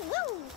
Woo!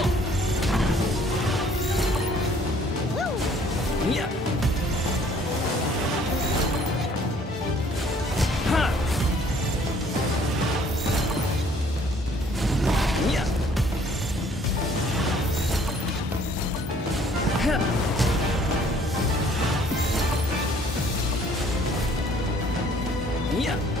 Yeah.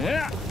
Yeah.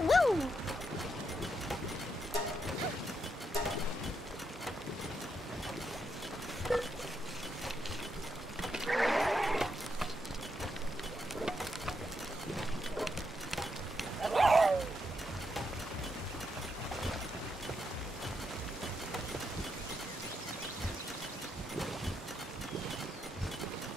Woo!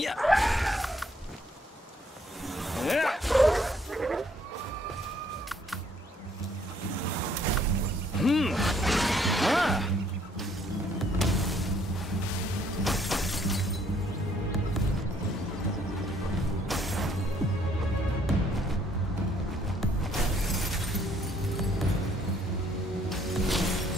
呀，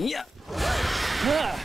Yeah. Ah.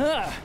Huh.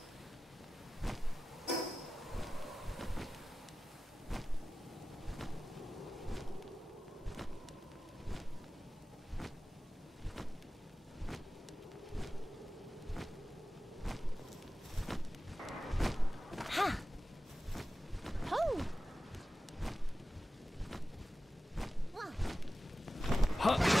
Huh.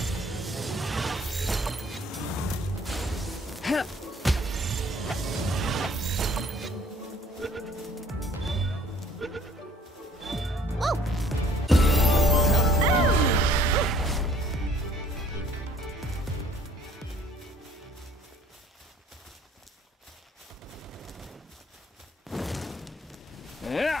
Yeah.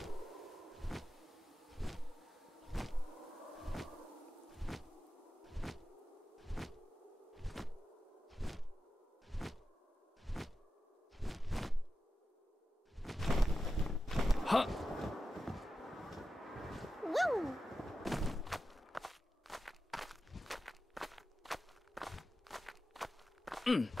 Huh.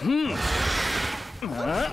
Ah.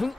Huh.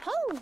Ho!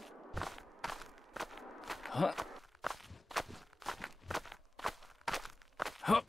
Huh. Huh.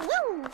Woo!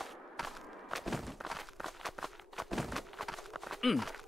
Hup.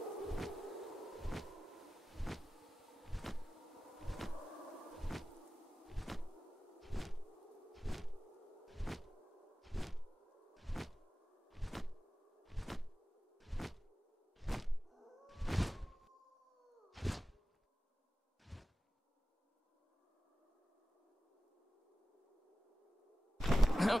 Huh.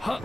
Huh.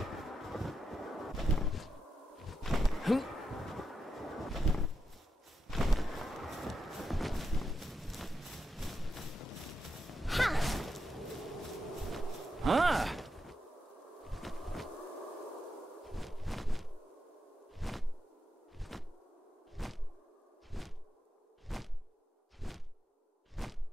Huh. Ha! Ah.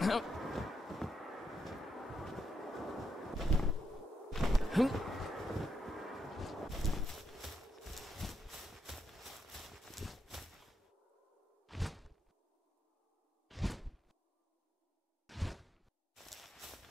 Huh. Huh. Uh.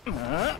Huh.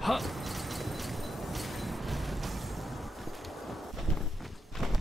Huh.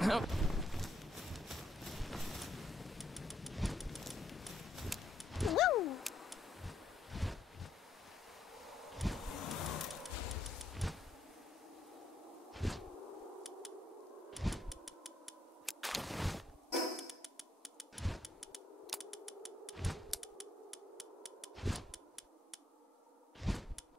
Huh. Woo!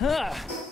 Ah.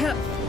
没。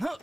Huh.